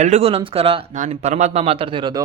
ಎಲ್ರಿಗೂ ನಮಸ್ಕಾರ. ನಾನು ನಿಮ್ಮ ಪರಮಾತ್ಮ ಮಾತಾಡ್ತಿರೋದು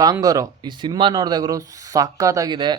ಕಾಂಗರೋ, ಈ ಸಿನಿಮಾ ನೋಡಿದಾಗರು ಸಖತ್ತಾಗಿದೆ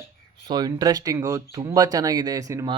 ಸೊ ಇಂಟ್ರೆಸ್ಟಿಂಗು ತುಂಬ ಚೆನ್ನಾಗಿದೆ ಈ ಸಿನಿಮಾ.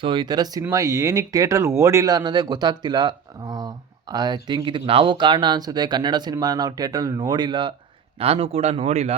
ಸೊ ಈ ಥರ ಸಿನಿಮಾ ಏನಕ್ಕೆ ಥಿಯೇಟ್ರಲ್ಲಿ ಓಡಿಲ್ಲ ಅನ್ನೋದೇ ಗೊತ್ತಾಗ್ತಿಲ್ಲ. ಐ ಥಿಂಕ್ ಇದಕ್ಕೆ ನಾವು ಕಾರಣ ಅನಿಸುತ್ತೆ. ಕನ್ನಡ ಸಿನಿಮಾ ನಾವು ಥಿಯೇಟ್ರಲ್ಲಿ ನೋಡಿಲ್ಲ. ನಾನು ಕೂಡ ನೋಡಿಲ್ಲ.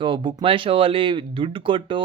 ಸೊ ಬುಕ್ ಮೈ ಶೋ ಅಲ್ಲಿ ದುಡ್ಡು ಕೊಟ್ಟು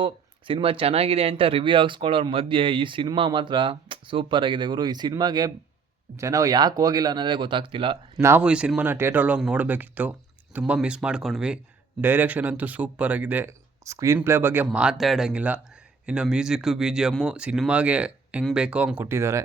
ಸಿನಿಮಾ ಚೆನ್ನಾಗಿದೆ ಅಂತ ರಿವ್ಯೂ ಹಾಕ್ಸ್ಕೊಳ್ಳೋರ ಮಧ್ಯೆ ಈ ಸಿನಿಮಾ ಮಾತ್ರ ಸೂಪರ್ ಆಗಿದೆ ಗುರು. ಈ ಸಿನಿಮಾಗೆ ಜನ ಯಾಕೆ ಹೋಗಿಲ್ಲ ಅನ್ನೋದೇ ಗೊತ್ತಾಗ್ತಿಲ್ಲ. ನಾವು ಈ ಸಿನಿಮಾನ ಥಿಯೇಟ್ರಲ್ಲಿ ಹೋಗಿ ನೋಡಬೇಕಿತ್ತು. ತುಂಬ ಮಿಸ್ ಮಾಡ್ಕೊಂಡ್ವಿ. ಡೈರೆಕ್ಷನ್ ಅಂತೂ ಸೂಪರ್ ಆಗಿದೆ. ಸ್ಕ್ರೀನ್ ಪ್ಲೇ ಬಗ್ಗೆ ಮಾತಾಡೋಂಗಿಲ್ಲ. ಇನ್ನು ಮ್ಯೂಸಿಕ್ಕು, ಬಿ ಜಿ ಎಮ್ಮು ಸಿನಿಮಾಗೆ ಹೆಂಗೆ ಬೇಕೋ ಹಂಗೆ ಕೊಟ್ಟಿದ್ದಾರೆ.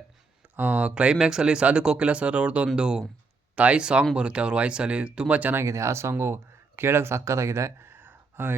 ಕ್ಲೈಮ್ಯಾಕ್ಸಲ್ಲಿ ಸಾಧು ಕೋಕಿಲ ಸರ್ ಅವ್ರದ್ದು ಒಂದು ತಾಯಿ ಸಾಂಗ್ ಬರುತ್ತೆ ಅವ್ರ ವಾಯ್ಸಲ್ಲಿ. ತುಂಬ ಚೆನ್ನಾಗಿದೆ. ಆ ಸಾಂಗು ಕೇಳೋಕ್ಕೆ ಸಕ್ಕತ್ತಾಗಿದೆ.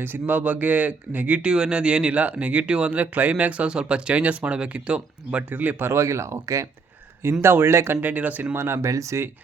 ಈ ಸಿನಿಮಾ ಬಗ್ಗೆ ನೆಗೆಟಿವ್ ಅನ್ನೋದು ಏನಿಲ್ಲ. ನೆಗೆಟಿವ್ ಅಂದರೆ ಕ್ಲೈಮ್ಯಾಕ್ಸಲ್ಲಿ ಸ್ವಲ್ಪ ಚೇಂಜಸ್ ಮಾಡಬೇಕಿತ್ತು. ಬಟ್ ಇರಲಿ, ಪರವಾಗಿಲ್ಲ. ಓಕೆ ಇಂಥ ಒಳ್ಳೆ ಕಂಟೆಂಟ್ ಇರೋ ಸಿನಿಮಾನ ಬೆಳೆಸಿ,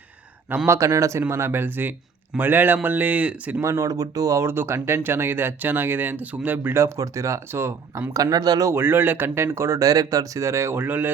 ನಮ್ಮ ಕನ್ನಡ ಸಿನಿಮಾನ ಬೆಳೆಸಿ, ಮಲಯಾಳಮಲ್ಲಿ ಸಿನಿಮಾ ನೋಡಿಬಿಟ್ಟು ಅವ್ರದ್ದು ಕಂಟೆಂಟ್ ಚೆನ್ನಾಗಿದೆ, ಅದು ಚೆನ್ನಾಗಿದೆ ಅಂತ ಸುಮ್ಮನೆ ಬಿಲ್ಡಪ್ ಕೊಡ್ತೀರಾ? ಸೊ ನಮ್ಮ ಕನ್ನಡದಲ್ಲೂ ಒಳ್ಳೊಳ್ಳೆ ಕಂಟೆಂಟ್ ಕೊಡೋ ಡೈರೆಕ್ಟರ್ಸ್ ಇದ್ದಾರೆ ಒಳ್ಳೊಳ್ಳೆ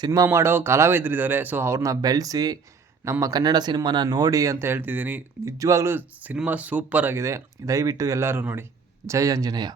ಸಿನಿಮಾ ಮಾಡೋ ಕಲಾವಿದರಿದ್ದಾರೆ ಸೊ ಅವ್ರನ್ನ ಬೆಳೆಸಿ, ನಮ್ಮ ಕನ್ನಡ ಸಿನಿಮಾನ ನೋಡಿ ಅಂತ ಹೇಳ್ತಿದ್ದೀನಿ. ನಿಜವಾಗ್ಲೂ ಸಿನಿಮಾ ಸೂಪರ್ ಆಗಿದೆ. ದಯವಿಟ್ಟು ಎಲ್ಲರೂ ನೋಡಿ. ಜೈ ಆಂಜನೇಯ.